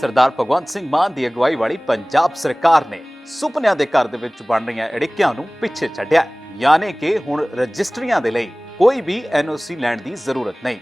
ਸਰਦਾਰ ਭਗਵੰਤ ਸਿੰਘ ਮਾਨ ਦੀ ਅਗਵਾਈ ਵਾਲੀ ਪੰਜਾਬ ਸਰਕਾਰ ਨੇ ਸੁਪਨਿਆਂ ਦੇ ਘਰ ਦੇ ਵਿੱਚ ਬਣ ਰਹੀਆਂ ਅੜਿੱਕਿਆਂ ਨੂੰ ਪਿੱਛੇ ਛੱਡਿਆ। ਯਾਨੀ ਕਿ ਹੁਣ ਰਜਿਸਟਰੀਆਂ ਦੇ ਲਈ ਕੋਈ ਵੀ ਐਨਓਸੀ ਲੈਣ ਦੀ ਜ਼ਰੂਰਤ ਨਹੀਂ।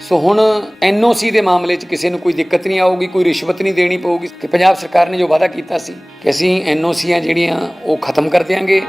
ਸੋ ਹੁਣ ਐਨਓਸੀ ਦੇ ਮਾਮਲੇ 'ਚ ਕਿਸੇ ਨੂੰ ਕੋਈ ਦਿੱਕਤ ਨਹੀਂ ਆਊਗੀ ਕੋਈ ਰਿਸ਼ਵਤ ਨਹੀਂ ਦੇਣੀ ਪਊਗੀ। ਕਿ ਪੰਜਾਬ ਸਰਕਾਰ ਨੇ ਜੋ ਵਾਅਦਾ ਕੀਤਾ ਸੀ ਕਿ ਅਸੀਂ ਐਨਓਸੀਆਂ ਜਿਹੜੀਆਂ ਉਹ ਖਤਮ ਕਰ ਦਿਆਂਗੇ।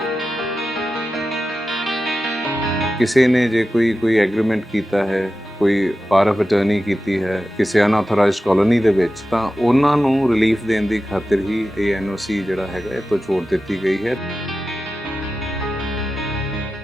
ਕਿਸੇ ਨੇ ਜੇ ਕੋਈ ਕੋਈ ਐਗਰੀਮੈਂਟ ਕੀਤਾ ਹੈ ਕੋਈ ਪਾਵਰ ਆਫ ਅਟਰਨੀ ਕੀਤੀ ਹੈ, ਕਿਸੇ ਅਨਆਥੋਰਾਈਜ਼ਡ ਕਾਲੋਨੀ ਦੇ ਵਿੱਚ, ਤਾਂ ਉਹਨਾਂ ਨੂੰ ਰਿਲੀਫ ਦੇਣ ਦੀ ਖਾਤਰ ਹੀ ਇਹ ਐਨਓਸੀ ਜਿਹੜਾ ਹੈਗਾ, ਇਹ ਤੋਂ ਛੋੜ ਦਿੱਤੀ ਗਈ ਹੈ।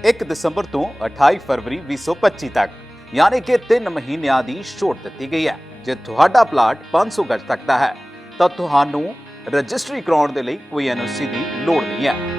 1 ਦਸੰਬਰ ਤੋਂ 28 ਫਰਵਰੀ 2025 ਤੱਕ, ਯਾਨੀ ਕਿ 3 ਮਹੀਨਿਆਂ ਦੀ ਛੋਟ ਦਿੱਤੀ ਗਈ ਹੈ। ਜੇ ਤੁਹਾਡਾ ਪਲਾਟ 500 ਗਜ ਤੱਕ ਦਾ ਹੈ, ਤਾਂ ਤੁਹਾਨੂੰ ਰਜਿਸਟਰੀ ਕਰਾਉਣ ਦੇ ਲਈ ਕੋਈ ਐਨਓਸੀ ਦੀ ਲੋੜ ਨਹੀਂ ਹੈ।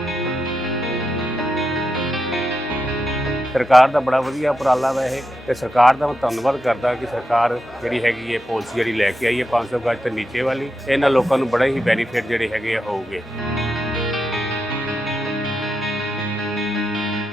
ਸਰਕਾਰ ਦਾ ਬੜਾ ਵਧੀਆ ਉਪਰਾਲਾ ਵਾ ਇਹ, ਤੇ ਸਰਕਾਰ ਦਾ ਮੈਂ ਧੰਨਵਾਦ ਕਰਦਾ ਕਿ ਸਰਕਾਰ ਜਿਹੜੀ ਹੈਗੀ ਹੈ ਪਾਲਿਸੀ ਜਿਹੜੀ ਲੈ ਕੇ ਆਈ ਹੈ 500 ਗਜ ਤੋਂ ਨੀਚੇ ਵਾਲੀ ਇਹਨਾਂ ਲੋਕਾਂ ਨੂੰ ਬੜਾ ਹੀ ਬੈਨੀਫਿਟ ਜਿਹੜੇ ਹੈਗੇ ਆ ਹੋਊਗੇ।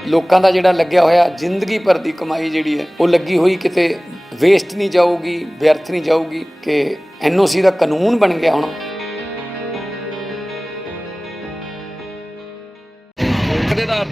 ਲੋਕਾਂ ਦਾ ਜਿਹੜਾ ਲੱਗਿਆ ਹੋਇਆ ਜ਼ਿੰਦਗੀ ਭਰ ਦੀ ਕਮਾਈ ਜਿਹੜੀ ਹੈ, ਉਹ ਲੱਗੀ ਹੋਈ ਕਿਤੇ ਵੇਸਟ ਨਹੀਂ ਜਾਊਗੀ, ਵਿਅਰਥ ਨਹੀਂ ਜਾਊਗੀ, ਕਿ ਐਨਓਸੀ ਦਾ ਕਾਨੂੰਨ ਬਣ ਗਿਆ ਹੁਣ।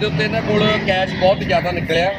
ਦੇ ਉੱਤੇ ਇਹਨਾਂ ਕੋਲ ਕੈਸ਼ ਬਹੁਤ ਜ਼ਿਆਦਾ ਨਿਕਲਿਆ।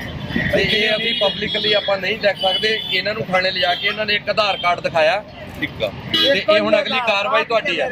ਤੇ ਇਹ ਅਸੀਂ ਪਬਲਿਕਲੀ ਆਪਾਂ ਨਹੀਂ ਦੇਖ ਸਕਦੇ। ਇਹਨਾਂ ਨੂੰ ਥਾਣੇ ਲਿਜਾ ਕੇ ਇਹਨਾਂ ਨੇ ਇੱਕ ਆਧਾਰ ਕਾਰਡ ਦਿਖਾਇਆ। ਠੀਕ ਆ। ਤੇ ਇਹ ਹੁਣ ਅਗਲੀ ਕਾਰਵਾਈ ਤੁਹਾਡੀ ਆ।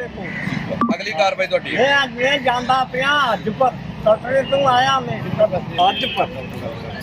ਅਗਲੀ ਕਾਰਵਾਈ ਤੁਹਾਡੀ ਆ। ਮੈਂ ਮੈਂ ਜਾਂਦਾ ਪਿਆ ਅੱਜ ਪਰ ਕਟਰੇ ਤੋਂ ਆਇਆ ਮੈਂ। ਅੱਜ ਪਰ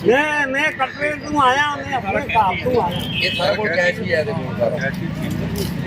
ਮੈਂ ਮੈਂ ਕਟਰੇ ਤੋਂ ਆਇਆ ਮੈਂ ਆਪਣੇ ਘਰ ਤੋਂ ਆਇਆ। ਇਹ ਸਾਰਾ ਕੋਲ ਕੈਸ਼ ਹੀ ਹੈ ਇਹਦੇ ਕੋਲ ਸਾਰਾ।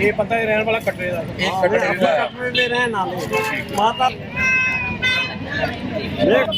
ਇਹ ਪਤਾ ਹੀ ਰਹਿਣ ਵਾਲਾ ਕਟਰੇ ਦਾ। ਇਹ ਕਟਰੇ ਦਾ। ਕਟਰੇ ਦੇ ਰਹਿਣ ਵਾਲੇ ਮਾਤਾ ਇੱਕ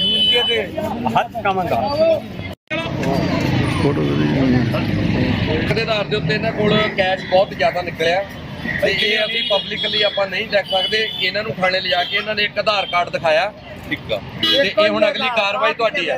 ਜੂਝੇ ਦੇ ਹੱਥ ਕਮੰਦਾ ਦੇ ਆਧਾਰ ਦੇ ਉੱਤੇ ਇਹਨਾਂ ਕੋਲ ਕੈਸ਼ ਬਹੁਤ ਜ਼ਿਆਦਾ ਨਿਕਲਿਆ। ਤੇ ਇਹ ਅਸੀਂ ਪਬਲਿਕਲੀ ਆਪਾਂ ਨਹੀਂ ਦੇਖ ਸਕਦੇ। ਇਹਨਾਂ ਨੂੰ ਥਾਣੇ ਲਿਜਾ ਕੇ ਇਹਨਾਂ ਨੇ ਇੱਕ ਆਧਾਰ ਕਾਰਡ ਦਿਖਾਇਆ। ਠੀਕ ਆ। ਤੇ ਇਹ ਹੁਣ ਅਗਲੀ ਕਾਰਵਾਈ ਤੁਹਾਡੀ ਆ।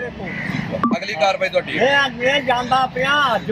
ਅਗਲੀ ਕਾਰਵਾਈ ਤੁਹਾਡੀ ਆ। ਮੈਂ ਮੈਂ ਜਾਂਦਾ ਪਿਆ ਅੱਜ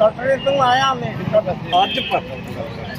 ਕਟਰੇ ਤੋਂ ਆਇਆ ਮੈਂ। ਅੱਜ ਪਰ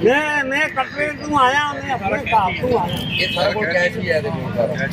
ਮੈਂ ਮੈਂ ਕਟਰੇ ਤੋਂ ਆਇਆ ਮੈਂ ਆਪਣੇ ਘਰ ਤੋਂ ਆਇਆ। ਇਹ ਸਾਰਾ ਕੋਲ ਕੈਸ਼ ਹੀ ਹੈ ਇਹਦੇ ਕੋਲ ਸਾਰਾ।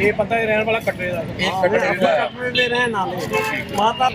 ਇਹ ਪਤਾ ਹੀ ਰਹਿਣ ਵਾਲਾ ਕਟਰੇ ਦਾ। ਇਹ ਕਟਰੇ ਦਾ। ਆ। ਕਟਰੇ ਦੇ ਰਹਿਣ ਵਾਲੇ ਮਾਤਾ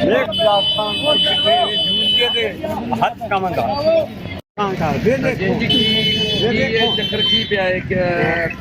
ਇੱਕ ਜਾਤਾਂ ਨੂੰ ਜੂਝੇ ਦੇ ਹੱਥ ਕਮੰਦਾ ਹਾਂ ਕਾ ਦੇ ਦੇਖੋ। ਕੀ ਇਹ ਚੱਕਰ ਕੀ ਪਿਆ ਹੈ ਕਿ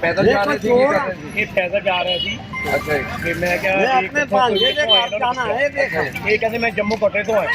ਪੈਦਲ ਜਾ ਰਹੇ ਸੀ ਕੀ ਕਰ ਰਹੇ ਸੀ ਇਹ ਪੈਦਲ ਜਾ ਰਿਹਾ ਸੀ। ਅੱਛਾ ਜੀ। ਤੇ ਮੈਂ ਕਿਹਾ ਮੈਂ ਆਪਣੇ ਭਾਂਜੇ ਦੇ ਘਰ ਜਾਣਾ ਹੈ ਇਹ ਦੇਖੋ। ਇਹ ਕਹਿੰਦੇ ਮੈਂ ਜੰਮੂ ਕਟਰੇ ਤੋਂ ਆਇਆ।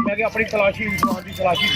ਮੈਂ ਕਿਹਾ ਆਪਣੀ ਤਲਾਸ਼ੀ ਇਨਸਾਨ ਦੀ ਤਲਾਸ਼ੀ।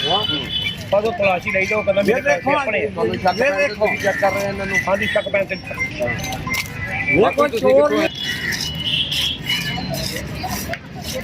ਪਰ ਉਹ ਤਲਾਸ਼ੀ ਲਈ ਤਾਂ ਉਹ ਕਹਿੰਦਾ ਮੇਰੇ ਪੈਸੇ ਆਪਣੇ ਤੁਹਾਨੂੰ ਸ਼ੱਕ ਇਹ ਪੈਣ ਤੇ ਦੇਖੋ। ਤੁਸੀਂ ਚੈੱਕ ਕਰ ਰਹੇ ਹੋ ਇਹਨਾਂ ਨੂੰ? ਹਾਂਜੀ ਸ਼ੱਕ ਪੈਣ ਤੇ ਦੇਖੋ ਤੁਸੀਂ ਕਿੱਥੋਂ ਆਏ?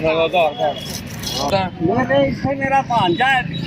ਆਧਾਰ ਕਾਰਡ।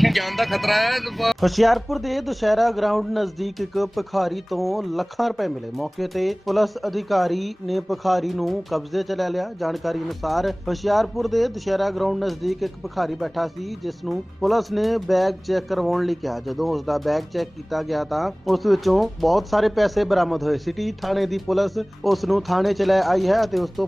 ਜਾਨ ਦਾ ਖਤਰਾ ਹੈ। ਹੁਸ਼ਿਆਰਪੁਰ ਦੇ ਦੁਸ਼ਹਿਰਾ ਗਰਾਊਂਡ ਨਜ਼ਦੀਕ ਇੱਕ ਭਿਖਾਰੀ ਤੋਂ ਲੱਖਾਂ ਰੁਪਏ ਮਿਲੇ। ਮੌਕੇ ਤੇ ਪੁਲਿਸ ਅਧਿਕਾਰੀ ਨੇ ਭਿਖਾਰੀ ਨੂੰ ਕਬਜ਼ੇ 'ਚ ਲੈ ਲਿਆ। ਜਾਣਕਾਰੀ ਅਨੁਸਾਰ ਹੁਸ਼ਿਆਰਪੁਰ ਦੇ ਦੁਸ਼ਹਿਰਾ ਗਰਾਊਂਡ ਨਜ਼ਦੀਕ ਇੱਕ ਭਿਖਾਰੀ ਬੈਠਾ ਸੀ ਜਿਸ ਨੂੰ ਪੁਲਿਸ ਨੇ ਬੈਗ ਚੈੱਕ ਕਰਵਾਉਣ ਲਈ ਕਿਹਾ। ਜਦੋਂ ਉਸ ਦਾ ਬੈਗ ਚੈੱਕ ਕੀਤਾ ਗਿਆ ਤਾਂ ਉਸ ਵਿੱਚੋਂ ਬਹੁਤ ਸਾਰੇ ਪੈਸੇ ਬਰਾਮਦ ਹੋਏ। ਸਿਟੀ ਥਾਣੇ ਦੀ ਪੁਲਿਸ ਉਸ ਨੂੰ ਥਾਣੇ 'ਚ ਲੈ ਆਈ ਹੈ ਅਤੇ ਉਸ ਤੋਂ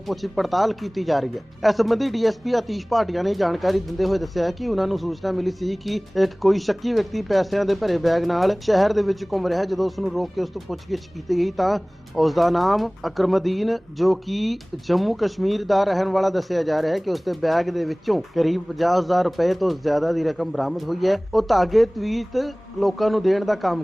ਪੁੱਛ ਪੜਤਾਲ ਕੀਤੀ ਜਾ ਰਹੀ ਹੈ। ਇਸ ਸੰਬੰਧੀ ਡੀਐਸਪੀ ਆਤੀਸ਼ ਭਾਟੀਆ ਨੇ ਜਾਣਕਾਰੀ ਦਿੰਦੇ ਹੋਏ ਦੱਸਿਆ ਕਿ ਉਹਨਾਂ ਨੂੰ ਸੂਚਨਾ ਮਿਲੀ ਸੀ ਕਿ ਇੱਕ ਕੋਈ ਸ਼ੱਕੀ ਵਿਅਕਤੀ ਪੈਸਿਆਂ ਦੇ ਭਰੇ ਬੈਗ ਨਾਲ ਸ਼ਹਿਰ ਦੇ ਵਿੱਚ ਘੁੰਮ ਰਿਹਾ ਜਦੋਂ ਉਸ ਨੂੰ ਰੋਕ ਕੇ ਉਸ ਤੋਂ ਪੁੱਛਗਿੱਛ ਕੀਤੀ ਗਈ ਤਾਂ ਉਸ ਦਾ ਨਾਮ ਅਕਰਮਦੀਨ, ਜੋ ਕਿ ਜੰਮੂ ਕਸ਼ਮੀਰ ਦਾ ਰਹਿਣ ਵਾਲਾ ਦੱਸਿਆ ਜਾ ਰਿਹਾ ਹੈ ਕਿ ਉਸ ਦੇ ਬੈਗ ਦੇ ਵਿੱਚੋਂ ਕਰੀਬ 50000 ਰੁਪਏ ਤੋਂ ਜ਼ਿਆਦਾ ਦੀ ਰਕਮ ਬਰਾਮਦ ਹੋਈ ਹੈ। ਉਹ ਧਾਗੇ, ਤਵੀਤ ਲੋਕਾਂ ਨੂੰ ਦੇਣ ਦਾ ਕੰਮ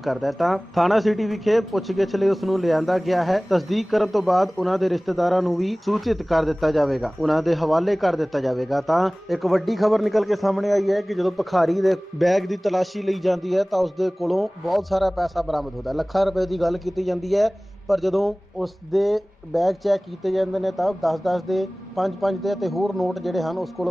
ਕਰਦਾ ਹੈ। ਤਾਂ ਥਾਣਾ ਸਿਟੀ ਵਿਖੇ ਪੁੱਛਗਿੱਛ ਲਈ ਉਸ ਨੂੰ ਲਿਆਂਦਾ ਗਿਆ ਹੈ। ਤਸਦੀਕ ਕਰਨ ਤੋਂ ਬਾਅਦ ਉਹਨਾਂ ਦੇ ਰਿਸ਼ਤੇਦਾਰਾਂ ਨੂੰ ਵੀ ਸੂਚਿਤ ਕਰ ਦਿੱਤਾ ਜਾਵੇਗਾ। ਉਹਨਾਂ ਦੇ ਹਵਾਲੇ ਕਰ ਦਿੱਤਾ ਜਾਵੇਗਾ। ਤਾਂ ਇੱਕ ਵੱਡੀ ਖਬਰ ਨਿਕਲ ਕੇ ਸਾਹਮਣੇ ਆਈ ਹੈ ਕਿ ਜਦੋਂ ਭਿਖਾਰੀ ਦੇ ਬੈਗ ਦੀ ਤਲਾਸ਼ੀ ਲਈ ਜਾਂਦੀ ਹੈ, ਤਾਂ ਉਸ ਦੇ ਕੋਲੋਂ ਬਹੁਤ ਸਾਰਾ ਪੈਸਾ ਬਰਾਮਦ ਹੁੰਦਾ ਲੱਖਾਂ ਰੁਪਏ ਦੀ ਗੱਲ ਕੀਤੀ ਜਾਂਦੀ ਹੈ, ਪਰ ਜਦੋਂ ਉਸ ਦੇ ਬੈਗ ਚੈੱਕ ਕੀਤੇ ਜਾਂਦੇ ਨੇ, ਤਾਂ 10-10 ਦੇ 5-5 ਦੇ ਅਤੇ ਹੋਰ ਨੋਟ ਜਿਹੜੇ ਹਨ, ਉਸ ਕੋਲ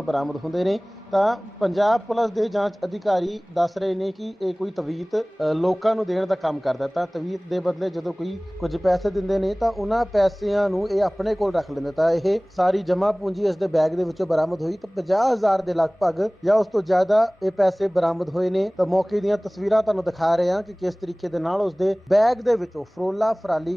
ਬਰਾਮਦ ਹੁੰਦੇ ਨੇ। ਤਾਂ ਪੰਜਾਬ ਪੁਲਿਸ ਦੇ ਜਾਂਚ ਅਧਿਕਾਰੀ ਦੱਸ ਰਹੇ ਨੇ ਕਿ ਇਹ ਕੋਈ ਤਵੀਤ ਲੋਕਾਂ ਨੂੰ ਦੇਣ ਦਾ ਕੰਮ ਕਰਦਾ ਤਾਂ ਤਵੀਤ ਦੇ ਬਦਲੇ ਜਦੋਂ ਕੋਈ ਕੁਝ ਪੈਸੇ ਦਿੰਦੇ ਨੇ, ਤਾਂ ਉਹਨਾਂ ਪੈਸਿਆਂ ਨੂੰ ਇਹ ਆਪਣੇ ਕੋਲ ਰੱਖ ਲੈਂਦੇ ਤਾਂ ਇਹ ਸਾਰੀ ਜਮ੍ਹਾਂ ਪੂੰਜੀ ਇਸ ਦੇ ਬੈਗ ਦੇ ਵਿੱਚੋਂ ਬਰਾਮਦ ਹੋਈ। ਤਾਂ 50000 ਦੇ ਲਗਭਗ ਜਾਂ ਉਸ ਤੋਂ ਜ਼ਿਆਦਾ ਇਹ ਪੈਸੇ ਬਰਾਮਦ ਹੋਏ ਨੇ। ਤਾਂ ਮੌਕੇ ਦੀਆਂ ਤਸਵੀਰਾਂ ਤੁਹਾਨੂੰ ਦਿਖਾ ਰਹੇ ਹਾਂ ਕਿ ਕਿਸ ਤਰੀਕੇ ਦੇ ਨਾਲ ਉਸ ਦੇ ਬੈਗ ਦੇ ਵਿੱਚੋਂ ਫਰੋਲਾ ਫਰਾਲੀ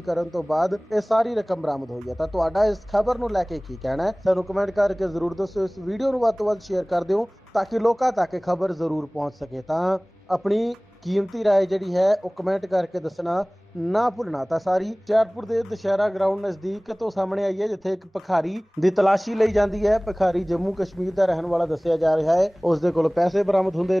ਕਰਨ ਤੋਂ ਬਾਅਦ ਇਹ ਸਾਰੀ ਰਕਮ ਬਰਾਮਦ ਹੋਈ ਹੈ। ਤਾਂ ਤੁਹਾਡਾ ਇਸ ਖਬਰ ਨੂੰ ਲੈ ਕੇ ਕੀ ਕਹਿਣਾ ਹੈ? ਸਾਨੂੰ ਕਮੈਂਟ ਕਰਕੇ ਜ਼ਰੂਰ ਦੱਸੋ। ਇਸ ਵੀਡੀਓ ਨੂੰ ਵੱਧ ਤੋਂ ਵੱਧ ਸ਼ੇਅਰ ਕਰ ਦਿਓ। ਤਾਂ ਕਿ ਲੋਕਾਂ ਤੱਕ ਇਹ ਖਬਰ ਜ਼ਰੂਰ ਪਹੁੰਚ ਸਕੇ ਤਾਂ ਆਪਣੀ ਕੀਮਤੀ رائے ਜਿਹੜੀ ਹੈ ਉਹ ਕਮੈਂਟ ਕਰਕੇ ਦੱਸਣਾ ਨਾ ਭੁੱਲਣਾ। ਤਾਂ ਸਾਰੀ ਹੁਸ਼ਿਆਰਪੁਰ ਦੇ ਦੁਸ਼ਹਿਰਾ ਗਰਾਊਂਡ ਨਜ਼ਦੀਕ ਤੋਂ ਸਾਹਮਣੇ ਆਈ ਹੈ, ਜਿੱਥੇ ਇੱਕ ਭਿਖਾਰੀ ਦੀ ਤਲਾਸ਼ੀ ਲਈ ਜਾਂਦੀ ਹੈ। ਭਿਖਾਰੀ ਜੰਮੂ ਕਸ਼ਮੀਰ ਦਾ ਰਹਿਣ ਵਾਲਾ ਦੱਸਿਆ ਜਾ ਰਿਹਾ ਹੈ। ਉਸ ਦੇ ਕੋਲ ਪੈਸੇ ਬਰਾਮਦ ਹੁੰਦੇ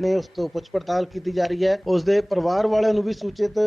ਨੇ, ਉਸ ਤੋਂ ਪੁੱਛ ਪੜਤਾਲ ਕੀਤੀ ਜਾ ਰਹੀ ਹੈ। ਉਸ ਦੇ ਪਰਿਵਾਰ ਵਾਲਿਆਂ ਨੂੰ ਵੀ ਸੂਚਿਤ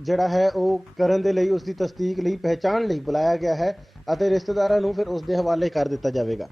ਜਿਹੜਾ ਹੈ, ਉਹ ਕਰਨ ਦੇ ਲਈ ਉਸ ਦੀ ਤਸਦੀਕ ਲਈ, ਪਹਿਚਾਣ ਲਈ ਬੁਲਾਇਆ ਗਿਆ ਹੈ ਅਤੇ ਰਿਸ਼ਤੇਦਾਰਾਂ ਨੂੰ ਫਿਰ ਉਸ ਦੇ ਹਵਾਲੇ ਕਰ ਦਿੱਤਾ ਜਾਵੇਗਾ।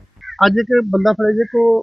ਅੱਜ ਇੱਕ ਬੰਦਾ ਫੜੇ ਜੇ ਕੋ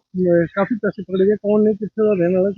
ਕਾਫੀ ਪੈਸੇ ਪਕੜੇ ਗਏ। ਕੌਣ ਨੇ, ਕਿੱਥੇ ਦਾ ਰਹਿਣ ਵਾਲਾ?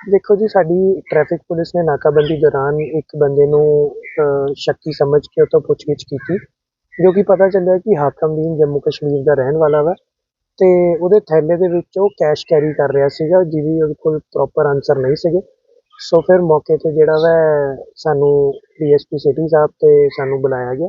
ਦੇਖੋ ਜੀ ਸਾਡੀ ਟ੍ਰੈਫਿਕ ਪੁਲਿਸ ਨੇ ਨਾਕਾਬੰਦੀ ਦੌਰਾਨ ਇੱਕ ਬੰਦੇ ਨੂੰ ਅਹ, ਸ਼ੱਕੀ ਸਮਝ ਕੇ ਉਹ ਤੋਂ ਪੁੱਛਗਿੱਛ ਕੀਤੀ ਜੋ ਕਿ ਪਤਾ ਚੱਲਿਆ ਕਿ ਹਾਕਮਦੀਨ ਜੰਮੂ ਕਸ਼ਮੀਰ ਦਾ ਰਹਿਣ ਵਾਲਾ ਵਾ ਤੇ ਉਹਦੇ ਥੈਲੇ ਦੇ ਵਿੱਚ ਉਹ ਕੈਸ਼ ਕੈਰੀ ਕਰ ਰਿਹਾ ਸੀਗਾ ਜਿਹਦੀ ਉਹਦੇ ਕੋਲ ਪ੍ਰੋਪਰ ਆਨਸਰ ਨਹੀਂ ਸੀਗੇ। ਸੋ ਫਿਰ ਮੌਕੇ ਤੇ ਜਿਹੜਾ ਵਾ ਸਾਨੂੰ ਡੀਐਸਪੀ ਸਿਟੀ ਸਾਹਿਬ ਤੇ ਸਾਨੂੰ ਬੁਲਾਇਆ ਗਿਆ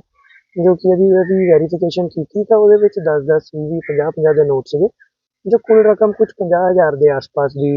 ਜੋ ਕਿ ਇਹਦੀ ਉਹਦੀ ਵੈਰੀਫਿਕੇਸ਼ਨ ਕੀਤੀ ਤਾਂ ਉਹਦੇ ਵਿੱਚ 10 10 20 50 50 ਦੇ ਨੋਟ ਸੀਗੇ ਜੋ ਕੁੱਲ ਰਕਮ ਕੁਝ 50000 ਦੇ ਆਸ-ਪਾਸ ਦੀ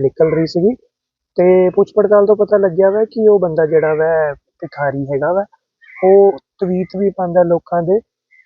ਨਿਕਲ ਰਹੀ ਸੀਗੀ। ਤੇ ਪੁੱਛ ਪੜਤਾਲ ਤੋਂ ਪਤਾ ਲੱਗਿਆ ਵਾ ਕਿ ਉਹ ਬੰਦਾ ਜਿਹੜਾ ਵਾ, ਭਿਖਾਰੀ ਹੈਗਾ ਵਾ, ਉਹ ਤਵੀਤ ਵੀ ਪਾਉਂਦਾ ਲੋਕਾਂ ਦੇ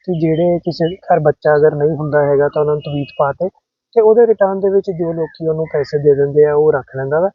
ਕਿ ਜਿਹੜੇ ਕਿਸੇ ਘਰ ਬੱਚਾ ਅਗਰ ਨਹੀਂ ਹੁੰਦਾ ਹੈਗਾ ਤਾਂ ਉਹਨਾਂ ਨੂੰ ਤਵੀਤ ਪਾ ਤੇ ਉਹਦੇ ਰਿਟਰਨ ਦੇ ਵਿੱਚ ਜੋ ਲੋਕੀ ਉਹਨੂੰ ਪੈਸੇ ਦੇ ਦਿੰਦੇ ਆ, ਉਹ ਰੱਖ ਲੈਂਦਾ ਵਾ।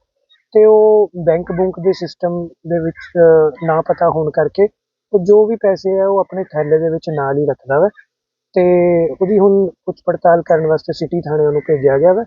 ਤੇ ਉਹ ਬੈਂਕ ਬੁੰਕ ਦੇ ਸਿਸਟਮ ਦੇ ਵਿੱਚ ਨਾ ਪਤਾ ਹੋਣ ਕਰਕੇ ਉਹ ਜੋ ਵੀ ਪੈਸੇ ਆ, ਉਹ ਆਪਣੇ ਥੈਲੇ ਦੇ ਵਿੱਚ ਨਾਲ ਹੀ ਰੱਖਦਾ ਵਾ। ਤੇ ਉਹਦੀ ਹੁਣ ਪੁੱਛ ਪੜਤਾਲ ਕਰਨ ਵਾਸਤੇ ਸਿਟੀ ਥਾਣੇ ਉਹਨੂੰ ਭੇਜਿਆ ਗਿਆ ਵਾ।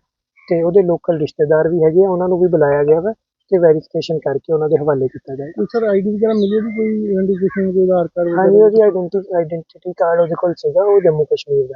ਤੇ ਉਹਦੇ ਲੋਕਲ ਰਿਸ਼ਤੇਦਾਰ ਵੀ ਹੈਗੇ ਆ ਉਹਨਾਂ ਨੂੰ ਵੀ ਬੁਲਾਇਆ ਗਿਆ ਵਾ ਤੇ ਵੈਰੀਫਿਕੇਸ਼ਨ ਕਰਕੇ ਉਹਨਾਂ ਦੇ ਹਵਾਲੇ ਕੀਤਾ ਜਾਏਗਾ ਸਰ ਆਈਡੀ ਵਗੈਰਾ ਮਿਲੀ ਉਹਦੀ ਕੋਈ ਆਈਡੈਂਟੀਫਿਕੇਸ਼ਨ ਕੋਈ ਆਧਾਰ ਕਾਰਡ ਹਾਂਜੀ ਉਹਦੀ ਆਇਡੈਂਟੀ ਕਾਰਡ ਉਹਦੇ ਕੋਲ ਸੀਗਾ ਉਹ ਜੰਮੂ ਕਸ਼ਮੀਰ ਦਾ।